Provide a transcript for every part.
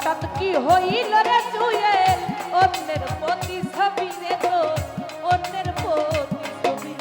হঠাৎ কি হইল রে জুয়েল অন্যের প্রতি ছবি রে অন্যের প্রতি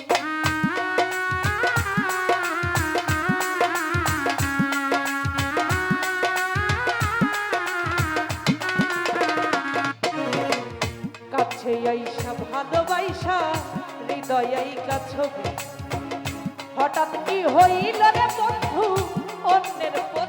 কাছে আইসা ভালোবাইসা হৃদয় আইকা ছবি। হঠাৎ কি হইল রে বন্ধু? অন্যের প্রতি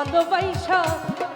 ভালোবাইসা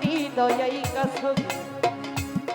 হৃদয় আইকা ছবি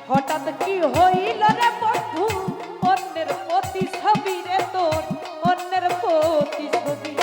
হঠাৎ কি হইল রে বন্ধু? অন্যের প্রতি ছবি রে তোর, অন্যের প্রতি ছবি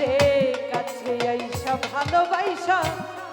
রে কাছে আইসা, ভালোবাইসা,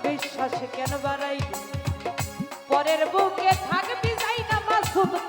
বিশ্বাস কেন বাড়াইলি? পরের বুকে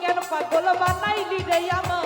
কেন পাগল বানাইলি রে আমার।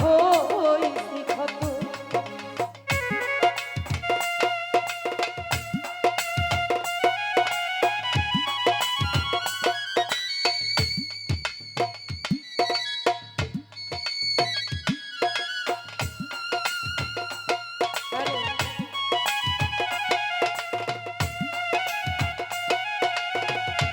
老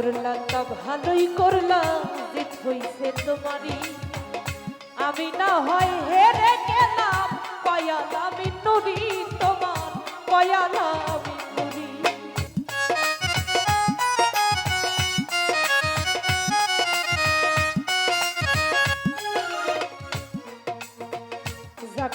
করলা তা ভালোই করলা যে হইছে তোমারই। আমি না হয় হেরে গেলাম মিনুরি তোমার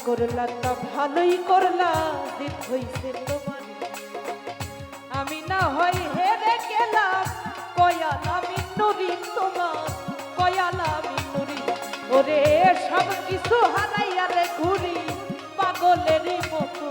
করলা তা ভালোই করলা হইছে সব কিছু হারাইয়া রে ঘুরি পাগলেরই মতো।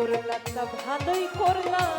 করলাম না ভালোই করলাম।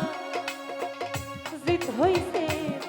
জিত হইছে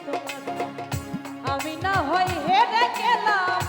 তোমার। আমি না হয় হেরে গেলাম।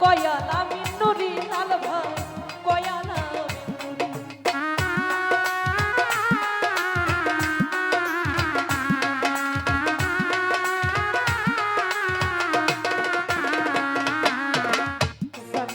কয়াল আমি নুরি, লাল ভাই, কয়াল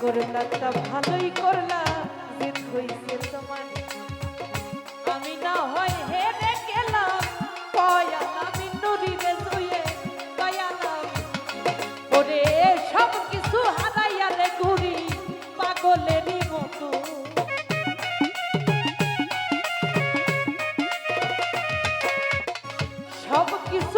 করলাম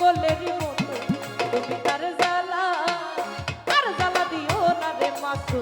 পাগলেরই মতো। তুমি তার জ্বালা? আর জ্বালা দিও না রে মাসু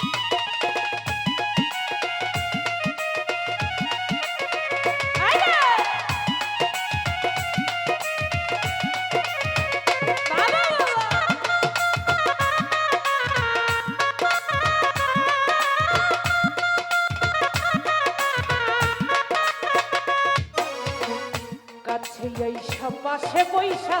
পাশে বৈশা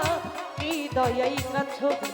হৃদয় এই ছবি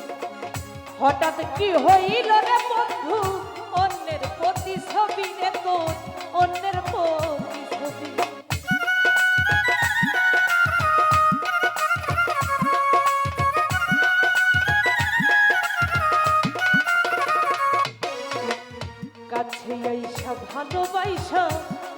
হঠাৎ কি হইল রে বন্ধু? অন্যের প্রতি ছবি রে তোর, অন্যের প্রতি ছবি কাছে এই সব ভালোবাসা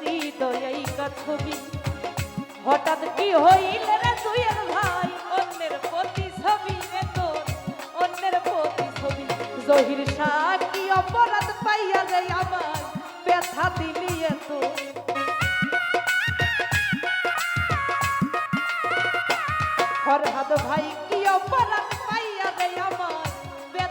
হৃদয় এই ছবি হঠাৎ কি হইল জহির শাহ কি অপরাধ পাইয়া রে আমার ব্যথা দিলি এত